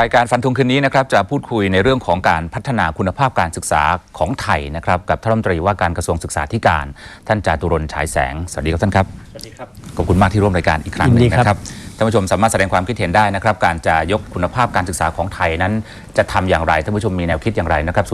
รายการฟันธงคืนนี้นะครับจะพูดคุยในเรื่องของการพัฒนาคุณภาพการศึกษาของไทยนะครับกับท่านรัฐมนตรีว่าการกระทรวงศึกษาธิการ ท่านจาตุรนต์ฉายแสง สวัสดีครับท่านครับ สวัสดีครับ ขอบคุณมากที่ร่วมรายการอีกครั้งหยินึ่นดีงครับนะครับท่านผู้ชมสามารถแสดงความคิดเห็นได้นะครับ การจะยกคุณภาพการศึกษาของไทยนั้น จะทำอย่างไรท่านผู้ชมมีแนวคิดอย่างไรนะครับ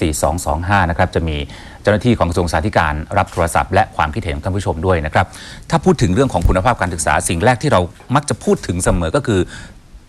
022754225 นะครับจะมีเจ้าหน้าที่ของกระทรวงศึกษาธิการรับโทรศัพท์และความคิดเห็นของท่านผู้ชมด้วยนะครับถ้าพูดถึงเรื่องของคุณภาพการศึกษาสิ่งแรกที่เรามักจะพูดถึงเสมอก็คือ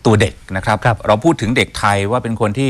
ตัวเด็กนะครับครับเราพูดถึงเด็กไทยว่าเป็นคนที่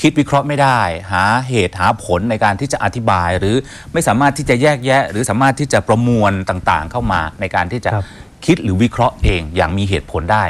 คิดวิเคราะห์ไม่ได้ หาเหตุหาผลในการที่จะอธิบาย หรือไม่สามารถที่จะแยกแยะ หรือสามารถที่จะประมวลต่างๆ เข้ามาในการที่จะครับคิดหรือวิเคราะห์เองอย่างมีเหตุผลได้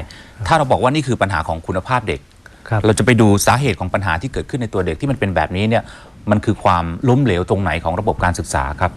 ถ้าเราบอกว่านี่คือปัญหาของคุณภาพเด็กครับเราจะไปดูสาเหตุของปัญหาที่เกิดขึ้นในตัวเด็กที่มันเป็นแบบนี้เนี่ยมันคือความล้มเหลวตรงไหนของระบบการศึกษาครับ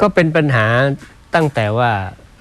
ก็เป็นปัญหาตั้งแต่ว่า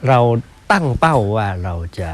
เราตั้งเป้าว่าเราจะ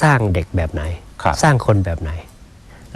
สร้างเด็กแบบไหนครับ สร้างคนแบบไหน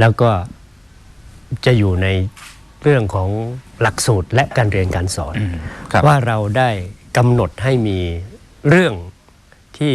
แล้วก็จะอยู่ในเรื่องของหลักสูตรและการเรียนการสอนอืมครับว่าเราได้กำหนดให้มีเรื่องที่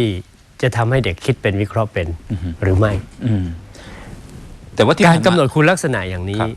จะทำให้เด็กคิดเป็นวิเคราะห์เป็นหรือไม่อืมแต่ว่าที่การผ่นมกำหนดคุณลักษณะอย่างนี้ครับ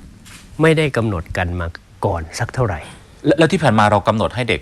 ไม่ได้กำหนดกันมาก่อนสักเท่าไหร่แล้วแล้วที่ผ่านมาเรากำหนดให้เด็ก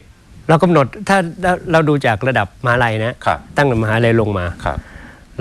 เรากำหนดถ้าเราเราดูจากระดับมหาลัยนะครับตั้งแต่มหาลัยลงมาครับ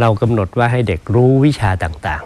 เรากำหนดว่าให้เด็กรู้วิชาต่าง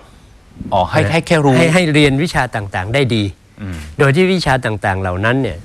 อ๋อให้นะให้แค่รู้ๆให้ให้เรียนวิชาต่างๆ ได้ดี อืม โดยที่วิชาต่างๆ เหล่านั้นเนี่ย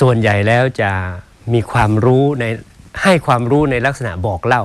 ส่วนใหญ่แล้วจะมีความรู้ในให้ความรู้ในลักษณะบอกเล่า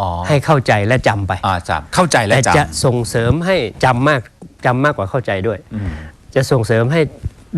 อ๋อให้เข้าใจและจำไป อ่าจำเข้าใจและแต่จำจะส่งเสริมให้จำมากจำมากกว่าเข้าใจด้วยอืมจะส่งเสริมให้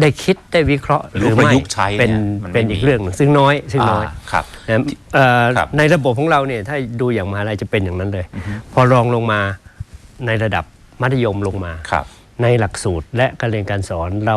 ได้คิดได้วิเคราะห์หรือไม่ประยุกต์ใช้เนี่ยเป็นมันไม่เป็นมีอีกเรื่องหนึ่งซึ่งน้อยซึ่งน้อยาครับนะเอ่อครับในระบบของเราเนี่ยถ้าดูอย่างมหาลัยจะเป็นอย่างนั้นเลย พอรองลงมาในระดับมัธยมลงมาครับในหลักสูตรและการเรียนการสอนเรา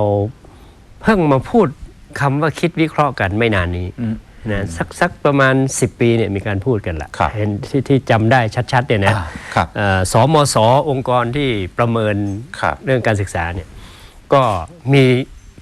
เพิ่งมาพูดคำว่าคิดวิเคราะห์กันไม่นานนี้อืมนะสักสักประมาณ 10 ปีเนี่ยมีการพูดกันละครับเห็นที่ที่จำได้ชัดๆเนี่ยนะอ่าครับเอ่อสมสองค์กรที่ประเมินครับเรื่องการศึกษาเนี่ยก็มี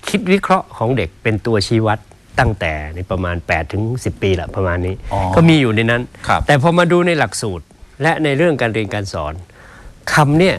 คิดวิเคราะห์ของเด็กเป็นตัวชี้วัดตั้งแต่ในประมาณ8ถึง10 ปีละประมาณนี้อ๋อก็มีอยู่ในนั้นครับแต่พอมาดูในหลักสูตร และในเรื่องการเรียนการสอนคำเนี่ย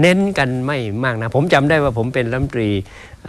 เน้นกันไม่มากนะ ผมจำได้ว่าผมเป็นรัฐมนตรี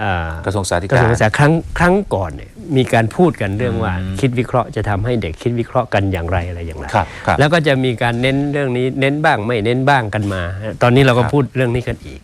อ่ากระทรวงสาธารณกระทรวงสุศึขกษาครั้งครั้งก่อนเนี่ยมีการพูดกันเรื่องว่าคิดวิเคราะห์จะทำให้เด็กคิดวิเคราะห์กันอย่างไรอะไรอย่างไรครับครับแล้วก็จะมีการเน้นเรื่องนี้เน้นบ้างไม่เน้นบ้างกันมา ตอนนี้เราก็ครับพูดเรื่องนี้กันอีก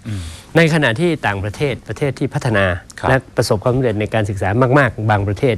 ในขณะที่ต่างประเทศประเทศที่พัฒนาครับและประสบความสำเร็จในการศึกษามาก ๆ บางประเทศ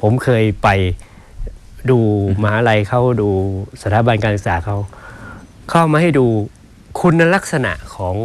ผมเคยไปดูมหาลัยเขาดูสถาบันการศึกษาเขาเข้ามาให้ดู คุณลักษณะของ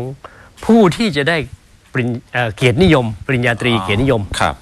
ผู้ที่จะได้ปริญเอ่อเกียรตินิยม ปริญญาตรีเกียรตินิยมครับ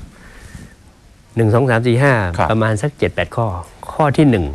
หนึ่งสองสามสี่ห้าครับ ประมาณสักเจ็ดแปดข้อ ข้อที่หนึ่ง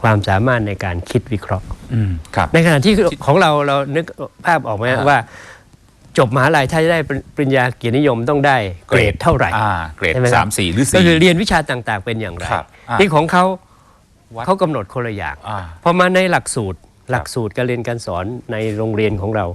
ความสามารถในการคิดวิเคราะห์ อืมครับ ในขณะที่ของเราเรานึกภาพออกไหมอ่า ว่า จบมหาลัยถ้าจะได้ปริญญาเกียรตินิยมต้องได้เกรดเท่าไหร่ อ่าเกรดใช่ไหมคสารับมสี่หรือก็สี่ คือเรียนวิชาต่างๆเป็นอย่างไรครับอ่า ที่ของเขาวัดเขากำหนดคนละอย่าง อ่า พอมาในหลักสูตร หลักสูตรการเรียนการสอนในโรงเรียนของเรา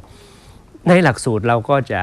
ในหลักสูตรเราก็จะ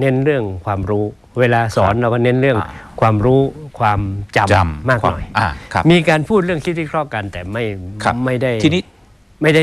เน้นเรื่องความรู้ เวลาสอนเราก็เน้นเรื่องอ่าความรู้ความจจำำมากควหน่อยอ่าครับมีการพูดเรื่องคิดวิเคราะห์กันแต่ไม่ครับไม่ได้ทีนี้ไม่ได้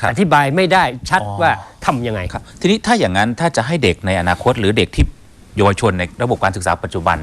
ครับอธิบายไม่ได้ชัดอ๋อว่าทำยังไงครับ ทีนี้ถ้าอย่างนั้นถ้าจะให้เด็กในอนาคต หรือเด็กที่เยาวชนในระบบการศึกษาปัจจุบัน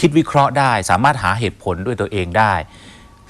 คิดวิเคราะห์ได้ สามารถหาเหตุผลด้วยตัวเองได้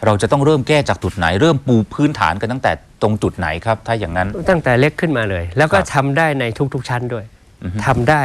เราจะต้องเริ่มแก้จากจุดไหน เริ่มปูพื้นฐานกันตั้งแต่ตรงจุดไหนครับ ถ้าอย่างนั้น ตั้งแต่เล็กขึ้นมาเลย แล้วก็ครับทำได้ในทุกๆชั้นด้วยอือฮึ ทำได้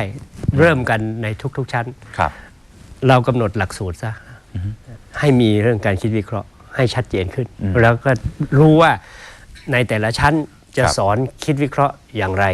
เริ่มกันในทุกๆชั้น ครับ เรากำหนดหลักสูตรซะให้มีเรื่องการคิดวิเคราะห์ให้ชัดเจนขึ้น อืมแล้วก็รู้ว่าในแต่ละชั้นจะครับสอนคิดวิเคราะห์อย่างไร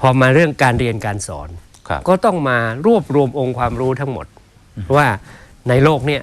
พอมาเรื่องการเรียนการสอน ครับก็ต้องมารวบรวมองค์ความรู้ทั้งหมด ว่าในโลกเนี่ย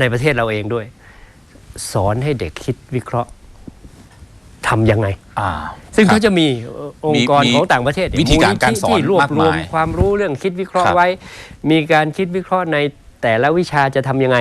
ในประเทศเราเองด้วย สอนให้เด็กคิดวิเคราะห์ทำยังไง อ่า ซึ่งครับเขาจะมีเอ่อองค์กรมีของต่างประเทศวิธีการการสอนที่รวบรวมมากมายความรู้เรื่องคิดวิเคราะครัห์บไว้ มีการคิดวิเคราะห์ในแต่ละวิชาจะทำยังไง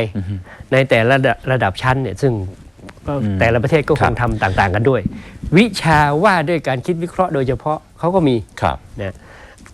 ในแต่ละระดับระดับชั้นเนี่ยซึ่งก็แต่ละประเทศก็คครับงทำต่างๆกันด้วย วิชาว่าด้วยการคิดวิเคราะห์โดยเฉพาะเขาก็มี ครับ นะ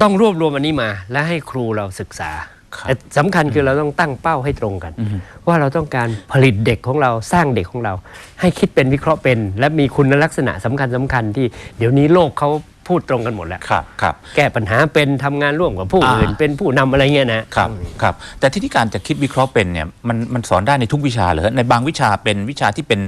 ต้องรวบรวมอันนี้มาและให้ครูเราศึกษาครับ แต่สำคัญคือเราต้องตั้งเป้าให้ตรงกันอืมว่าเราต้องการผลิตเด็กของเราสร้างเด็กของเรา ให้คิดเป็นวิเคราะห์เป็น และมีคุณลักษณะสำคัญสำคัญที่เดี๋ยวนี้โลกเขาพูดตรงกันหมดแล้วครับครับแก้ปัญหาเป็นทำงานร่วมกับผู้อ่าอื่น เป็นผู้นำอะไรเงี้ยนะครับครับแต่ที่ที่การจะคิดวิเคราะห์เป็นเนี่ยมันมันสอนได้ในทุกวิชาเหรอในบางวิชาเป็นวิชาที่เป็น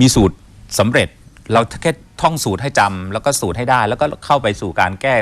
มีสูตรสำเร็จ เราแค่ท่องสูตรให้จำแล้วก็สูตรให้ได้ แล้วก็เข้าไปสู่การแก้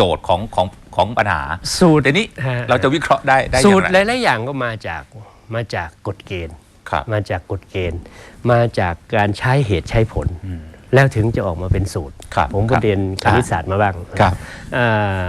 โจทย์ของของของปัญหา สูตรเดี๋ยวนี้ฮะ เราจะวิเคราะห์ได้ได้อสูย่าตงรไรหลายๆอย่างก็มาจากมาจากกฎเกณฑ์ ครับมาจากกฎเกณฑ์ มาจากการใช้เหตุใช้ผลอืมแล้วถึงจะออกมาเป็นสูตร ครับผมคก็รับเรียนคณิตศาสตร์มาบ้างครับอ่า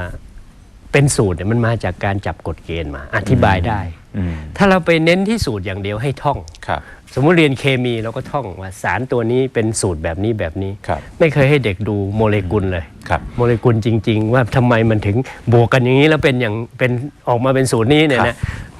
เป็นสูตรเนี่ยมันมาจากการจับกฎเกณฑ์มา อธิบายได้ อืมถ้าเราไปเน้นที่สูตรอย่างเดียวให้ท่อง ครับ สมมุติเรียนเคมีเราก็ท่องว่าสารตัวนี้เป็นสูตรแบบนี้แบบนี้ ครับไม่เคยให้เด็กดูโมเลกุลเลย ครับโมเลกุลจริง ๆ ว่าทำไมมันถึงบวกกันอย่างนี้แล้วเป็นอย่างเป็นออกมาเป็นสูตรนี้เนี่ยนะ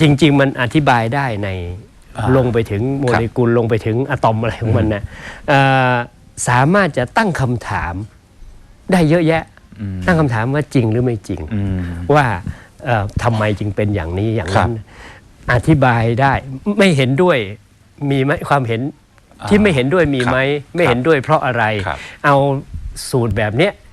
จริง ๆ มันอธิบายได้ในอ่าลงไปถึงโมเลกุลลงไปถึงอะตอมอะไรของมันนะเอ่อสามารถจะตั้งคำถามได้เยอะแยะ อืม ตั้งคำถามว่าจริงหรือไม่จริง อืม ว่าเอ่อทำไมจึงเป็นอย่างนี้อย่างครันั้บนอธิบายได้ไม่เห็นด้วย มีไหมความเห็นอ่าที่ไม่เห็นด้วยมีไหมครับไม่เห็นด้วยเพราะอะไรครับเอาสูตรแบบเนี้ย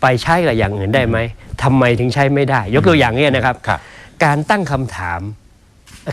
ไปใช้กับอย่างอื่นได้ไหมทำไมถึงใช้ไม่ได้ ยกตัวอย่างเนี้ยนะครับครับการตั้งคำถาม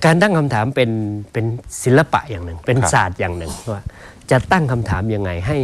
การตั้งคำถามเป็นเป็นศิลปะอย่างหนึ่ง เป็นครับศาสตร์อย่างหนึ่งว่าจะตั้งคำถามยังไงให้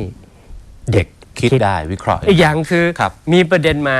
เด็กคิดได้วิเคราะห์อีกอย่างคือครับมีประเด็นมา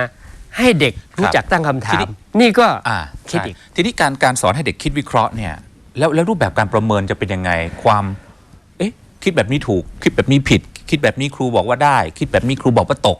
ให้เด็กรู้ครับจักตั้งคำถาทีมนี้นี่ก็อ่าคิดใช่อีกทีนี้การการสอนให้เด็กคิดวิเคราะห์เนี่ย แล้วแล้วรูปแบบการประเมินจะเป็นยังไงความ เอ๊ะ คิดแบบนี้ถูก คิดแบบนี้ผิด คิดแบบนี้ครูบอกว่าได้ คิดแบบนี้ครูบอกว่าตก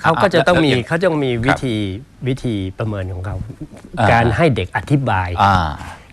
เขาก็จะต้องมีแล้วแล้วเขาต้องมีควิรับธีวิธีประเมินของเขาอ่าการให้เด็กอธิบายอ่า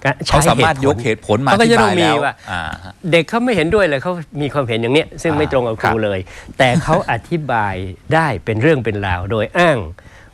การใช้เขาสามารถผลยกเหตุผลมาเขาก็อธิจะต้อบางยมีแล้วว่าอ่าฮะเด็กเขาไม่เห็นด้วยเลยเขามีความเห็นอย่างเนี้ยซึ่งอ่าไม่ตรงกับคครัรูบเลย แต่เขาอธิบายได้เป็นเรื่องเป็นราว โดยอ้าง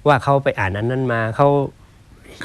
ว่าเขาไปอ่านอันนั้นมาเขา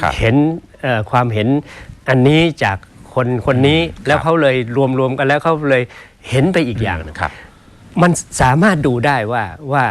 ครับเห็นเอ่อความเห็นอันนี้จาก คนคนนี้แล้วเขาเลยรวมรวมๆกันแล้วเขาเลยเห็นไปอีกอย่างหนึงครับ มันสามารถดูได้ว่าว่า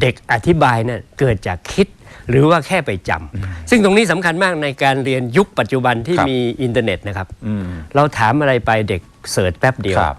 เด็กอธิบายเนี่ยเกิดจากคิดหรือว่าแค่ไปจำซึ่งตรงนี้สำคัญมากในการเรียนยุคปัจจุบันที่ครับมีอินเทอร์เน็ตนะครับอืมเราถามอะไรไปเด็กเสิร์ชแป๊บเดียวครับ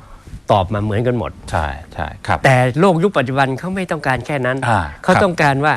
ตอบมาเหมือนกันหมด ใช่ใช่ครับ แต่โลกยุคปัจจุบันเขาไม่ต้องการแค่นั้นอ่าเขาครับต้องการว่า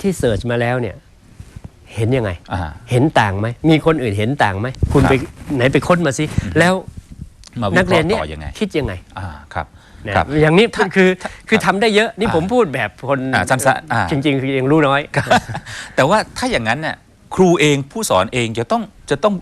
ที่เสิร์ชมาแล้วเนี่ย เห็นยังไง อ่า เห็นต่างไหมมีคนอื่นเห็นต่างไหมคุณครับ ไปไหนไปค้นมาสิแล้วมาวินักเคเรียราะนห์เนี่ยต่อยังไงคิดยังไงอ่าครับครับอย่างนี้คือคือคือครับทำได้เยอะนี่อ่าผมพูดแบบคนอ่าสั้นๆอ่า จริงๆคือยังรู้น้อย แต่ว่าถ้าอย่างนั้นเนี่ยครูเองผู้สอนเองจะต้องจะต้อง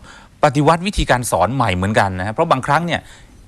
ปฏิวัติวิธีการสอนใหม่เหมือนกันนะครับเพราะบางครั้งเนี่ย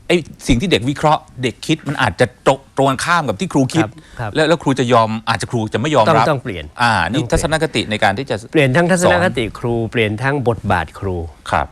ไอ้สิ่งที่เด็กวิเคราะห์เด็กคิดมันอาจจะตรงตรงกันข้ามกับที่ครูคิด ครับครับแล้วแล้วครูจะยอมอาจจะครูจะไม่ยอมต้องรับต้องเปลี่ยนอ่านี่ต้องเปลี่ยนทัศนคติในการที่จะเปลี่ยนทั้งทัศนสอนคติครูเปลี่ยนทั้งบทบาทครูครับ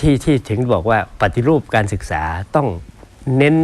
ที่ที่ถึงบอกว่าปฏิรูปการศึกษาต้องเน้น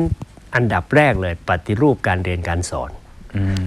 อันดับแรกเลยปฏิรูปการเรียนการสอนอืม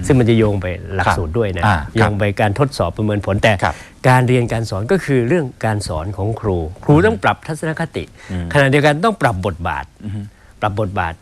ซึ่งมันจะโยงไปหลักครับสูตรด้วยนะอ่าโยงไปการทดสอบประเมินผลแต่ครับการเรียนการสอนก็คือเรื่องการสอนของครู ครูต้องปรับทัศนคติอืมขณะเดียวกันต้องปรับบทบาทอืมปรับบทบาท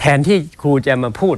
แทนที่ครูจะมาพูด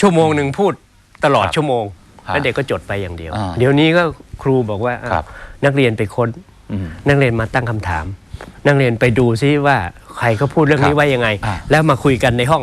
ชั่วโมงหนึ่งพูดตลอดครับชั่วโมงครับแล้วเด็กก็จดไปอย่างเดียวอ่าเดี๋ยวนี้ก็ครูบอกว่าครับนักเรียนไปค้นอืมนักเรียนมาตั้งคำถาม นักเรียนไปดูซิว่าใครเขาพูดเรื่องคนี้รับไว้ยังไงอ่าแล้วมาคุยกันในห้อง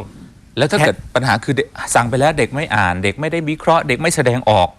แล้วถ้าแค่เกิดปัญหาคือเด็กสั่งไปแล้วเด็กไม่อ่าน เด็กไม่ได้วิเคราะห์เด็กไม่แสดงออก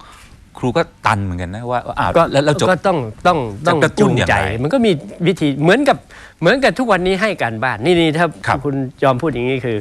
ครูก็ตันเหมือนกันนะว่าอ้าวก็แล้วเราจบก็ต้องต้องต้องจะกระตุ้จูนงอย่างไรใจ มันก็มีวิธีเหมือนกับเหมือนกับทุกวันนี้ให้การบ้านนี่นี่ถ้าครับคุณจอมพูดอย่างนี้คือ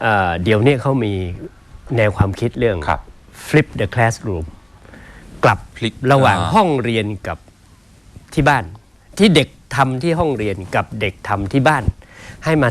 เอ่อเดี๋ยวนี้เขามีแนวความคิดเรื่องครับ flip the classroom กลับพลิกระหว่างอ่าห้องเรียนกับที่บ้าน ที่เด็กทำที่ห้องเรียนกับเด็กทำที่บ้าน ให้มา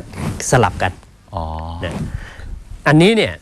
สลับกันอ๋อนะ อันนี้เนี่ย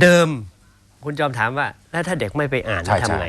เดิมคุณจอมถามว่า แล้วถ้าเด็กไม่ไปอ่านใช่ทำใช่ไง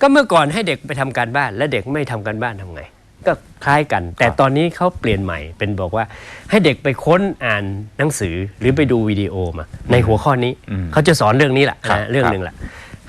ก็เมื่อก่อนให้เด็กไปทำการบ้าน และเด็กไม่ทำการบ้านทำไง ก็คล้ายกัน แต่ตอนนี้เขาเปลี่ยนใหม่เป็นบอกว่า ให้เด็กไปค้นอ่านหนังสือหรือไปดูวิดีโอมา ในหัวข้อนี้อืมเขาจะสอนเรื่องนี้แหละครับนะเรื่องหนึ่งแหละ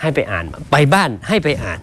ให้ไปอ่านมาไปบ้านให้ไปอ่าน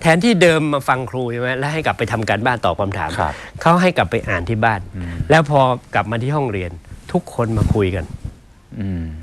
แทนที่เดิมมาฟังครูใช่ไหมแล้วให้กลับไปทำการบ้านตอบคำถามครับเขาให้กลับไปอ่านที่บ้านอืมแล้วพอกลับมาที่ห้องเรียนทุกคนมาคุยกันอืม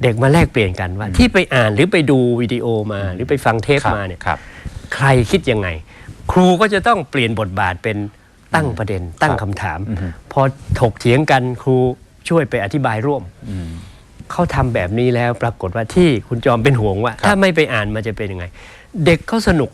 เด็กมาแลกเปลี่ยนกันว่า ที่ไปอ่านหรือไปดูวิดีโอมาหรือไปฟังเทปครับมาเนี่ยครับใครคิดยังไง ครูก็จะต้องเปลี่ยนบทบาทเป็นตั้งประเด็น ตั้งครับคำถามอือฮึพอถกเถียงกันครูช่วยไปอธิบายร่วมอืมเขาทำแบบนี้แล้วปรากฏว่าที่คุณจอมเป็นห่วงว่าครับถ้าไม่ไปอ่านมันจะเป็นยังไง เด็กเขาสนุก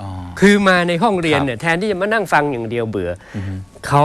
อ๋อคือมาในห้องเรียนครับเนี่ยแทนที่จะมานั่งฟังอย่างเดียวเบื่อออฮึเขา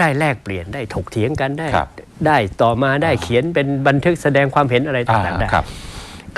ได้แลกเปลี่ยนได้ถกเถียงกันได้ ครับได้ต่อมาได้เขียนเป็นบันทึกแสดงความเห็นอะไรอ่าต่างๆได้ครับ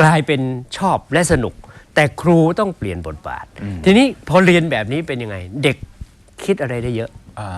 กลายเป็นชอบและสนุก แต่ครูต้องเปลี่ยนบทบาทอืมทีนี้พอเรียนแบบนี้เป็นยังไง เด็กคิดอะไรได้เยอะอ่า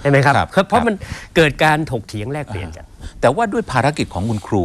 ใช่ไหมครับครับ เพราะครับมันเกิดการถกเถียงแลกเปลี่ยนกันแต่ว่าด้วยภารกิจของคุณครู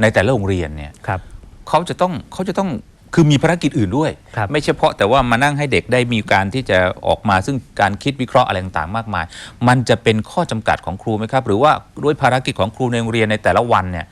ในแต่ละโรงเรียนเนี่ย ครับ เขาจะต้องเขาจะต้อง คือมีภารกิจอื่นด้วยครับไม่เฉพาะแต่ว่ามานั่งให้เด็กได้มีการที่จะออกมาซึ่งการคิดวิเคราะห์อะไรต่างๆมากมาย มันจะเป็นข้อจำกัดของครูไหมครับ หรือว่าด้วยภารกิจของครูในโรงเรียนในแต่ละวันเนี่ย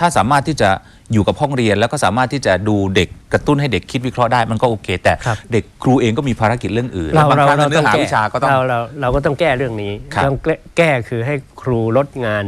ถ้าสามารถที่จะอยู่กับห้องเรียน แล้วก็สามารถที่จะดูเด็กกระตุ้นให้เด็กคิดวิเคราะห์ได้มันก็โอเค แต่ครับเด็กครูเองก็มีภารกิจเรื่องอื่นแล้วบางครั้งเนื้อหาวิชาก็ต้องเราเราเราก็ต้องแก้เรื่องนี้ครับต้องแก้แก้คือให้ครูลดงาน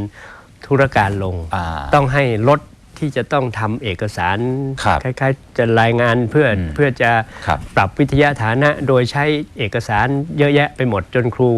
ธุรการลงอ่าต้องให้ลด ที่จะต้องทำเอกสารครับคล้ายๆ จะรายงานเพื่ออมเพื่อจะครับปรับวิทยาฐานะ โดยใช้เอกสารเยอะแยะไปหมดจนครู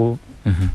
อือฮึ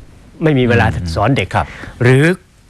ไม่มีเวลาสอนเด็กครับหรือ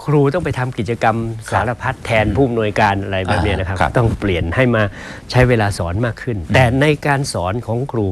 ครูต้องไปทำกิจกรรมสารพัดแทนผู้อำนวยการอะไรแบบเนี้ยนะครับครับ ต้องเปลี่ยนให้มาใช้เวลาสอนมากขึ้น แต่ในการสอนของครู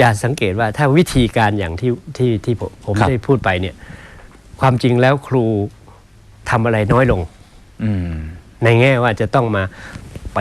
จะสังเกตว่าถ้าวิธีการอย่างที่ที่ที่ผมผมครับได้พูดไปเนี่ย ความจริงแล้วครูทำอะไรน้อยลง อืม ในแง่ว่าจะต้องมาไป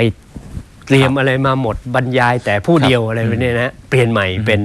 เตรียมอะไรมาหมดบรรยายแต่ผู้เดียวอะไรแบบนี้นะเปลี่ยนใหม่เป็น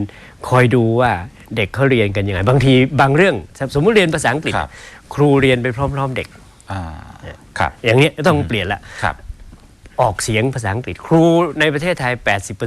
คอยดูว่าเด็กเขาเรียนกันยังไง บางทีบางเรื่องสมมุติเรียนภาษาอังกฤษ ครับครูเรียนไปพร้อม ๆ เด็กอ่าครับอย่างเงี้ยต้องเปลี่ยนละครับออกเสียงภาษาอังกฤษ ครูในประเทศไทย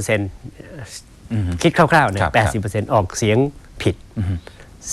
80%อืมคิดคร่าวๆเนี่ยครับ80%ออกเสียงผิดอืม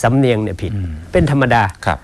สำเนียงเนี่ยผิดอืมเป็นธรรมดาครับ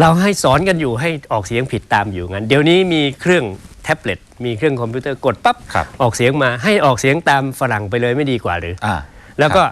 เราให้สอนกันอยู่ให้ออกเสียงผิดตามอยู่งั้น เดี๋ยวนี้มีเครื่องแท็บเล็ตมีเครื่องคอมพิวเตอร์กดปั๊บครับออกเสียงมาให้ออกเสียงตามฝรั่งไปเลยไม่ดีกว่าหรืออ่าแล้วก็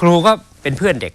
ครูก็เป็นเพื่อนเด็ก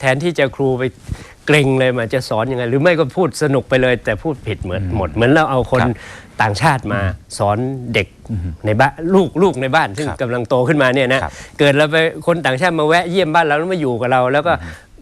แทนที่จะครูไปเกรงเลยมาจะสอนยังไง หรือไม่ก็พูดสนุกไปเลย แต่พูดผิดเหมือนหมด เหมือนเราเอาคนครับต่างชาติมาสอนเด็กในบ้านลูกลูกในบ้าน ซึ่งครับกำลังโตขึ้นมาเนี่ยนะครับเกิดเราไปคนต่างชาติมาแวะเยี่ยมบ้านเราแล้วมาอยู่กับเรา แล้วก็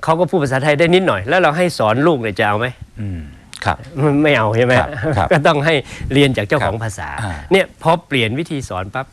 เขาก็พูดภาษาไทยได้นิดหน่อย แล้วเราให้สอนลูกเนี่ยจะเอาไหมอืมครับมันไม่เอาใช่ไหมครับครับก็ต้องให้เรียนจากเจ้าของภาษาอ่าเนี่ยพอเปลี่ยนวิธีสอนปั๊บ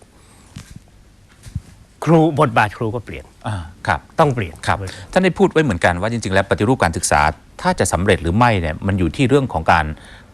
ครูบทบาทครูก็เปลี่ยนอ่าครับต้องเปลี่ยนครับท่านได้พูดไว้เหมือนกันว่าจริง ๆ แล้วปฏิรูปการศึกษา ถ้าจะสำเร็จหรือไม่เนี่ยมันอยู่ที่เรื่องของการ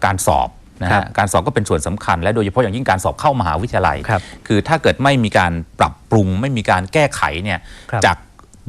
การสอบนะครัฮะบการสอบก็เป็นส่วนสำคัญ และโดยเฉพาะอย่างยิ่งการสอบเข้ามหาวิทยาลัยครับคือถ้าเกิดไม่มีการปรับปรุง ไม่มีการแก้ไขเนี่ยครับจาก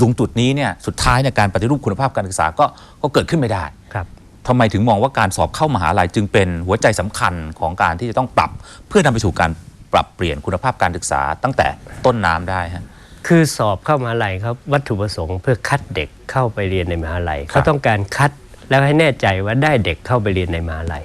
ตรงจุดนี้เนี่ยสุดท้ายเนี่ยการปฏิรูปคุณภาพการศึกษาก็ก็เกิดขึ้นไม่ได้ครับทำไมถึงมองว่าการสอบเข้ามหาลัยจึงเป็นหัวใจสำคัญของการที่จะต้องปรับ เพื่อนำไปสู่การปรับเปลี่ยนคุณภาพการศึกษาตั้งแต่ต้นน้ำได้ฮะคือสอบเข้ามหาลัยครับวัตถุประสงค์เพื่อคัดเด็กเข้าไปเรียนในมหาลัยครับเขาต้องการคัดแล้วให้แน่ใจว่าได้เด็กเข้าไปเรียนในมหาลัย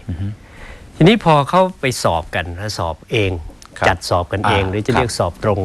ทีนี้พอเขาไปสอบกันแล้วสอบเองครับจัดสอบกันเองอ่าหรือจะครับเรียกสอบตรง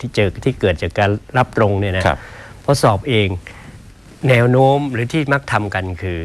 ที่เจอที่เกิดจากการรับตรงเนี่ยนะครับ พอสอบเอง แนวโน้มหรือที่มักทำกันคือ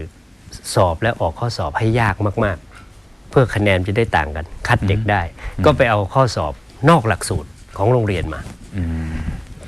สอบและออกข้อสอบให้ยากมาก ๆ เพื่อคะแนนจะได้ต่างกัน คัดเด็กได้ ก็ไปเอาข้อสอบนอกหลักสูตรของโรงเรียนมาอืม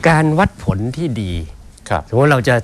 การวัดผลที่ดีครับสมมติเราจะ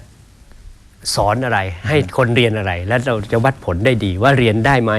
สอนอะไร ให้คนเรียนอะไร แล้วเราจะวัดผลได้ดีว่าเรียนได้ไหม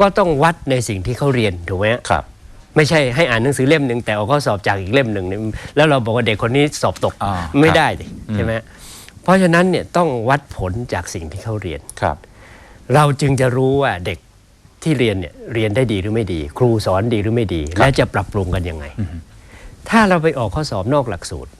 ก็ต้องวัดในสิ่งที่เขาเรียนถูกไหมฮะครับ ไม่ใช่ให้อ่านหนังสือเล่มหนึ่งแต่เอาข้อสอบจากอีกเล่มหนึ่งเนี่ยแล้วเราบอกว่าเด็กคนนี้สอบตกอ่าไม่ครับได้ดิใช่ไหมฮะเพราะฉะนั้นเนี่ยต้องวัดผลจากสิ่งที่เขาเรียน ครับ เราจึงจะรู้ว่าเด็กที่เรียนเนี่ยเรียนได้ดีหรือไม่ดี ครูสอนดีหรือไม่ดี และจะปรับปรุงกันยังไง ถ้าเราไปออกข้อสอบนอกหลักสูตร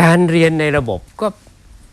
การเรียนในระบบก็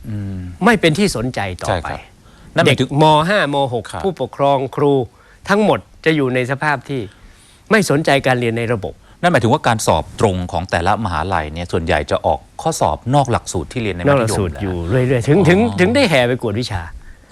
อืม ไม่เป็นที่สนใจต่อใช่ไป ครับ นั่นหเด็มากยถึง ม .5 ม ครับ .6 ผู้ปกครองครูทั้งหมดจะอยู่ในสภาพที่ ไม่สนใจการเรียนในระบบ นั่นหมายถึงว่าการสอบตรงของแต่ละมหาลัยเนี่ยส่วนใหญ่จะออกข้อสอบนอกหลักสูตรที่เรียนในนมัอกธหลักยมสูตรนะอยู่เรื่อยๆถึงถึงอ๋อถึงได้แห่ไปกวดวิชา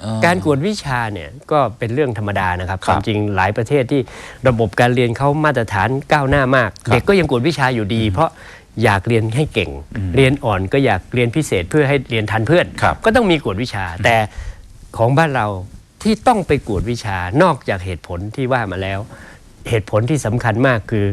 เออ การกวดวิชาเนี่ยก็เป็นเรื่องธรรมดานะครับคครับวามจริงหลายประเทศที่ระบบการเรียนเขามาตรฐานก้าวหน้ามาก ครับเด็กก็ยังกวดวิชาอยู่ดี เพราะอยากเรียนให้เก่ง เรียนอ่อนก็อยากเรียนพิเศษเพื่อให้เรียนทันเพื่อน ครับ ก็ต้องมีกวดวิชา แต่ของบ้านเราที่ต้องไปกวดวิชานอกจากเหตุผลที่ว่ามาแล้ว เหตุผลที่สำคัญมากคือ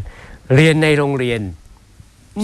เรียนในโรงเรียน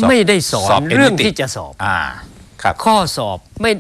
สอบไม่ได้สอสอนบเรื่อง NVT ที่จะสอบ อ่าครับ ข้อสอบไม่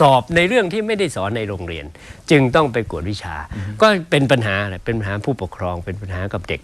สอบในเรื่องที่ไม่ได้สอนในโรงเรียน จึงต้องไปกวดวิชา ก็เป็นปัญหาแหละเป็นปัญหาผู้ปกครองเป็นปัญหากับเด็ก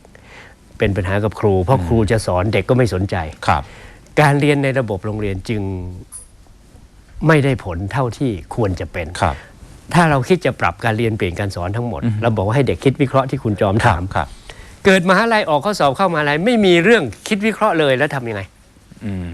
เป็นปัญหากับครู เพราะครูจะสอนเด็กก็ไม่สนใจ ครับ การเรียนในระบบโรงเรียนจึงไม่ได้ผลเท่าที่ควรจะเป็น ครับ ถ้าเราคิดจะปรับการเรียนเปลี่ยนการสอนทั้งหมด เราบอกว่าให้เด็กคิดวิเคราะห์ที่คุณจอมครัถาบมครับ เกิดมหาลัยออกข้อสอบเข้ามหาลัยไม่มีเรื่องคิดวิเคราะห์เลยแล้วทำยังไงอืม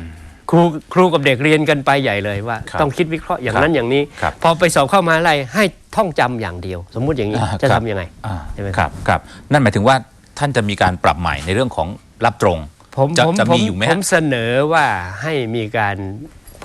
ครูครูกับเด็กเรียนกันไปใหญ่เลยว่าครับต้องคิดวิเคราะห์อย่างครับนั้นอย่างนี้ครับพอไปสอบเข้ามหาลัยให้ท่องจำอย่างเดียว สมมุติอย่างนี้อ่าจะครับทำยังไงอ่าใช่ไหมครับครับนั่นหมายถึงว่าท่านจะมีการปรับใหม่ในเรื่องของรับตรงผมจะผมจะผมมีอยู่ไหมผฮะมเสนอว่าให้มีการ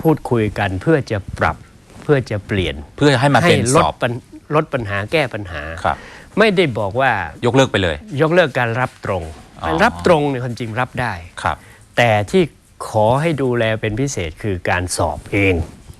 พูดคุยกันเพื่อจะปรับเพื่อจะเปลี่ยน เพื่อให้มาเป็นลสดอบปัญลดปัญหาแก้ปัญหาครับ ไม่ได้บอกว่ายกเลิกไปเลย ยกเลิกการรับตรงอ๋อ รับตรงเนี่ยความจริงรับได้ ครับ แต่ที่ขอให้ดูแลเป็นพิเศษคือการสอบเอง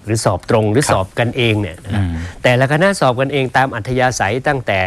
หรือสอบตรงหรือครับสอบกันเองเนี่ยนะครับอืมแต่ละคณะสอบกันเองตามอัธยาศัยตั้งแต่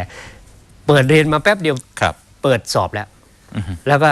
เปิดเรียนมาแป๊บเดียวครับ เปิดสอบแล้วอือฮึแล้วก็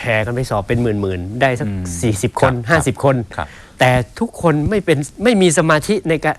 แห่กันไปสอบเป็นหมื่นๆได้สักอืมสี่สิบคนครับห้าสิบคน ครับ แต่ทุกคนไม่เป็นไม่มีสมาธิในการ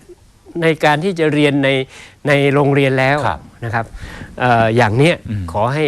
ในการที่จะเรียนในในโรงเรียนแล้วครับนะครับเอ่ออย่างเนี้ยอืมขอให้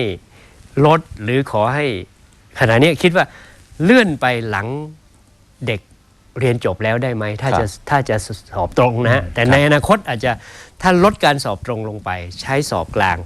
ลดหรือขอให้ขณะเนี้ยคิดว่าเลื่อนไปหลังเด็กเรียนจบแล้วได้ไหมถ้าครับจะถ้าจะสอบตรงนะฮะแต่ครับในอนาคตอาจจะถ้าลดการสอบตรงลงไป ใช้สอบกลาง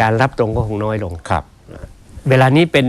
การรับตรงก็คงน้อยลงครับ เวลานี้เป็น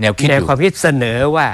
แนวคิดแนอวยู่ความคิดเสนอว่า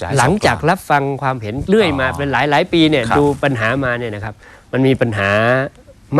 จะให้หลังจากสอบรับฟังความเห็นเรื่อยมาอ๋อเป็นหลายหลายๆปีเนี่ยครับดูปัญหามาเนี่ยนะครับ มันมีปัญหา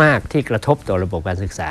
มากที่กระทบต่อระบบการศึกษา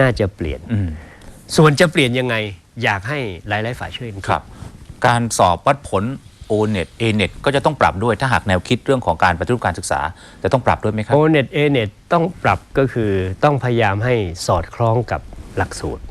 น่าจะเปลี่ยนอืมส่วนจะเปลี่ยนยังไงอยากให้หลายๆฝ่ายช่วยกันดครับ การสอบวัดผล o n e t a n e t ก็จะต้องปรับด้วยถ้าหากแนวคิดเรื่องของการปฏิรูปการศึกษาจะต้องปรับด้วยไหมครับโอเน็ตเอเน็ตต้องปรับก็คือต้องพยายามให้สอดคล้องกับหลักสูตร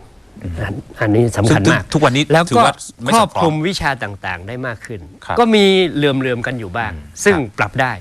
อันอันนี้สำคัญซึ่งมาก ทุกวันนี้แล้วถือก็ว่าไม่ครสออบดคล้องคลุมวิชาต่างๆ ได้มากขึ้นครับก็มีเหลื่อมๆกันอยู่บ้าง ซึ่งปรับได้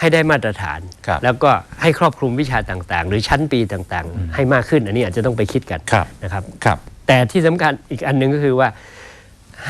ให้ได้มาตรฐานครับแล้วก็ให้ครอบคลุมวิชาต่างๆ หรือชั้นปีต่างๆ ให้มากขึ้น อันนี้อาจจะต้องไปคิดกันครับนะครับครับ แต่ที่สำคัญอีกอันหนึ่งก็คือว่า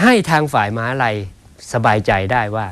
ให้ทางฝ่ายมหาลัยสบายใจได้ว่า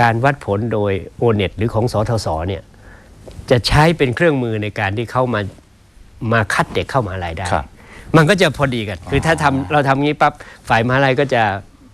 การวัดผลโดยโอเน็ตหรือของสทศเนี่ยจะใช้เป็นเครื่องมือในการที่เข้ามามาคัดเด็กเข้ามหาลัยได้ครับ มันก็จะพอดีกัน คือถ้าทำเราทำงี้ปั๊บฝ่ายมหาลัยก็จะ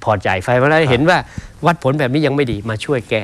พอใจฝ่ายมหาลัยเห็นว่าวัดผลแบบนี้ยังไม่ดีมาช่วยแก้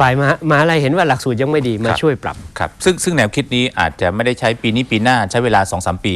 ฝ่ายมหามหาลัยเห็นว่าหลักสูตรยังไม่ดีมาครับช่วยปรับครับซึ่งซึ่งแนวคิดนี้อาจจะไม่ได้ใช้ปีนี้ปีหน้าใช้เวลา2อสปี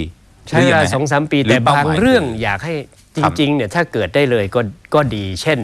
ใช้เวลาหรืยัไฮะสองสามปีหรือแต่เป้บางหมยเรื่องคือยากให้จครับริงๆเนี่ยถ้าเกิดได้เลยก็ก็ดี เช่น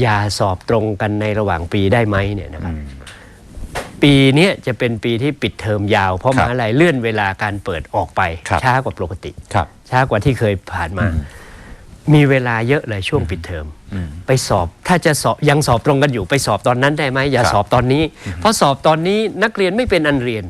อย่าสอบตรงกันในระหว่างปีได้ไหมเนี่ยนะครับ ปีเนี้ยจะเป็นปีที่ปิดเทอมยาว เพราะคมรับหาลัยเลื่อนเวลาการเปิดออกไปครับช้ากว่าปกติครับช้ากว่าที่เคยผ่านมา มีเวลาเยอะเลยช่วงปิดเทอมอืมไปสอบถ้าจะสอบยังสอบตรงกันอยู่ไปสอบตอนนั้นได้ไหมอย่าครับสอบตอนนี้ เพราะสอบตอนนี้นักเรียนไม่เป็นอันเรียน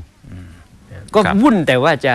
ก็ครับวุ่นแต่ว่าจะ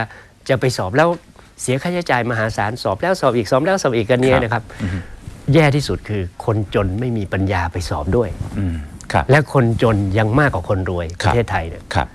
จะไปสอบแล้วเสียค่าใช้จ่ายมหาศาลสอบแล้วสอบอีกสอบแล้วสอบอีกกันเนี้ยนะครับ แย่ที่สุดคือคนจนไม่มีปัญญาไปสอบด้วยอืม ครับ และคนจนยังมากกว่าคนรวยคปรับ ระเทศไทยเนี่ย ครับ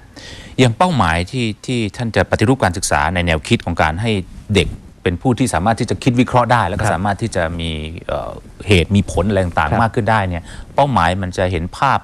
อย่างเป้าหมายที่ที่ท่านจะปฏิรูปการศึกษาในแนวคิดของการให้เด็กเป็นผู้ที่สามารถที่จะคิดวิเคราะห์ได้ แล้วก็ครับ สามารถที่จะมีเอ่อเหตุมีผลอะไรต่างครับๆมากขึ้นได้เนี่ยเป้าหมายมันจะเห็นภาพ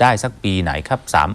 ได้สักปีไหนครับสาม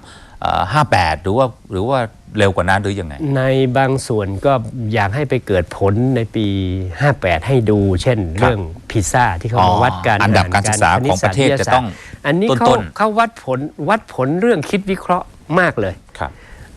ห้าแปดหรือว่าหรือว่าเร็วกว่านั้นหรือยังไง ในบางส่วนก็อยากให้ไปเกิดผลในปี 58 ให้ดู เช่น เรื่องพิซซ่าที่เขาอ๋อมาวัดการอันดับอ่การศึกษาคณิของประเทศศาสตจะต้องวิทยาศาสตร์อันนี้เขาต้นๆเขาวัดผลวัดผลเรื่องคิดวิเคราะห์มากเลยครับ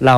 เรา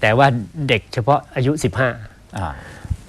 แต่ว่าเด็กเฉพาะอายุ 15อ่า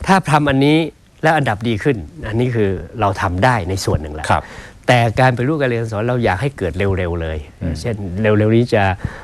ถ้าทำอันนี้แล้วอันดับดีขึ้น อันนี้คือเราทำได้ในส่วนหนึ่งแล้วครับแต่การไปรูปการเรียนการสอนเราอยากให้เกิดเร็วๆเลย เช่นเร็วๆนี้จะเอ่อ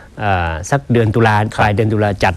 สักเดือนตุลาปลายเดือนตุลาจัด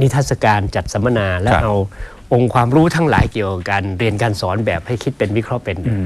นิทรรศการจัดสัมมนาแล้วครับเอาองค์ความรู้ทั้งหลายเกี่ยวกับการเรียนการสอนแบบให้คิดเป็นวิเคราะห์เป็นเนี่ย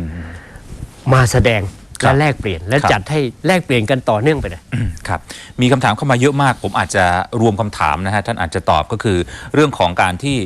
มาแสดงครัและบแลกเปลี่ยนและครับจัดให้แลกเปลี่ยนกันต่อเนื่องไปเลยครับมีคำถามเข้ามาเยอะมาก ผมอาจจะรวมคำถามนะฮะท่านอาจจะตอบก็คือเรื่องของการที่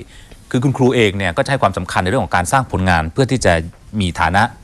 คือคุณครูเองเนี่ยก็จะให้ความสำคัญในเรื่องของการสร้างผลงานเพื่อที่จะมีฐานะเอ่อ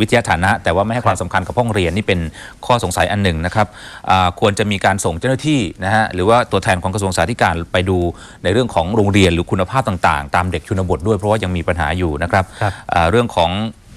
วิทยาฐานะ แต่ว่าไม่ให้ความสำคัญกับห้องเรียนนี่เป็นข้อสงสัยอันหนึ่งนะครับอ่าควรจะมีการส่งเจ้าหน้าที่นะฮะหรือว่าตัวแทนของกระทรวงสาธารณสุขไปดูในเรื่องของโรงเรียนหรือคุณภาพต่างๆ ตามเด็กชนบทด้วยเพราะว่ายังมีปัญหาอยู่นะครับครับอ่าเรื่องของ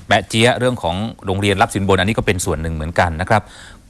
แปะเจี๊ยะเรื่องของโรงเรียนรับสินบนอันนี้ก็เป็นส่วนหนึ่งเหมือนกันนะครับ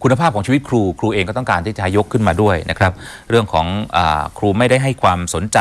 คุณภาพของชีวิตครูครูเองก็ต้องการที่จะยกขึ้นมาด้วยนะครับ เรื่องของอาครูไม่ได้ให้ความสนใจ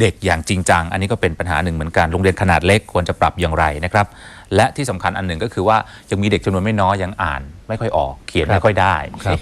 เด็กอย่างจริงจัง อันนี้ก็เป็นปัญหาหนึ่งเหมือนกันโรงเรียนขนาดเล็กควรจะปรับอย่างไรนะครับ และที่สำคัญอันหนึ่งก็คือว่ายังมีเด็กจำนวนไม่น้อยยังอ่าน ไม่ค่อยออกเขียนครับไม่ค่อยได้ครับ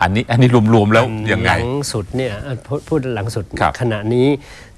อันนี้อันนี้รวมๆแล้วยังไงหลังสุดเนี่ยเอ่อพูดพูดหลังสุดครับขณะนี้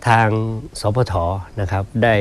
ทางสพทนะครับได้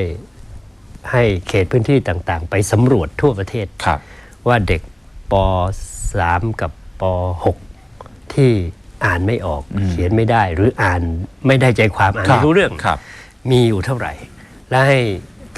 ให้เขตพื้นที่ต่างๆ ไปสำรวจทั่วประเทศครับว่าเด็กป .3 กับป .6 ที่อ่านไม่ออกเขียนไม่ได้ หรืออ่านไม่ได้ใจความอ่านครับไม่รู้เรื่องครับมีอยู่เท่าไหร่ และให้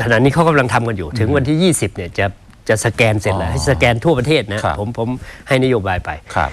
ขณะนี้เขากำลังทำกันอยู่ ถึงวันที่ 20เนี่ยจะจะสแกนเสร็จแล้วอ๋อให้สแกนทั่วประเทศนะครับ ผมผมให้นโยบายไป ครับ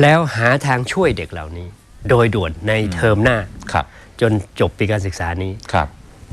แล้วหาทางช่วยเด็กเหล่านี้ โดยด่วนในเทอมหน้า ครับ จนจบปีการศึกษานี้ ครับ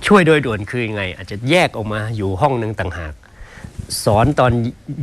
ช่วยโดยด่วนคือยังไง อาจจะแยกออกมาอยู่ห้องหนึ่งต่างหาก สอนตอน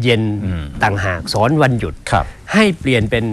เย็นอืมต่างหาก สอนวันหยุด ครับ ให้เปลี่ยนเป็น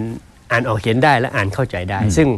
อ่านออกเขียนได้และอ่านเข้าใจได้ ซึ่ง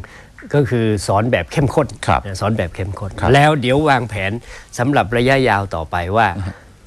ก็คือสอนแบบเข้มข้นครับนะสอนแบบเข้มข้นครับแล้วเดี๋ยววางแผนสำหรับระยะยาวต่อไปว่า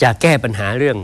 จะแก้ปัญหาเรื่อง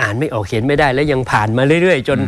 อ่านไม่ออกเขียนไม่ได้แล้วยังผ่านมาเรื่อยๆ จน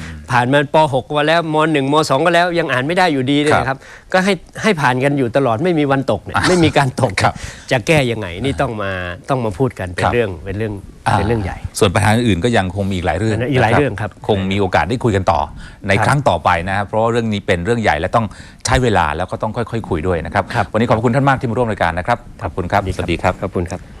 ผ่านมาป .6 มาแล้วม .1 ม .2 ก็แล้วยังอ่านไม่ได้อยู่ดีเนี่ยครับนะครับ ก็ให้ให้ผ่านกันอยู่ตลอดไม่มีวันตกเนี่ยไม่มีการตกครับจะแก้ยังไงนี่ต้องมาต้องมาพูดกันเป็นครับเรื่องเป็นเรื่องเป็นเรื่องใหญ่ ส่วนปัญหาอื่นๆก็ยังคงมีอีกหลายเรื่องอีกหลายนะเรื่องครับ คงมีโอกาสได้คุยกันต่อ ในครับครั้งต่อไปนะครับเพราะว่าเรื่องนี้เป็นเรื่องใหญ่และต้องใช้เวลาแล้วก็ต้องค่อย ๆ คุยด้วยนะครับครับ วันนี้ขอบคุณท่านมากที่มาร่วมรายการนะครับขอบคุณครับสวัสดีครับขอบคุณครับ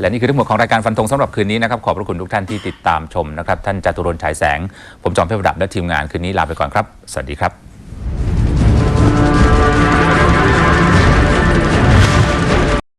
และนี่คือทั้งหมดของรายการฟันธงสำหรับคืนนี้นะครับขอบพระคุณทุกท่านที่ติดตามชมนะครับท่านจตุรนฉายแสง ผมจอมเพชรประดับและทีมงานคืนนี้ลาไปก่อนครับ สวัสดีครับ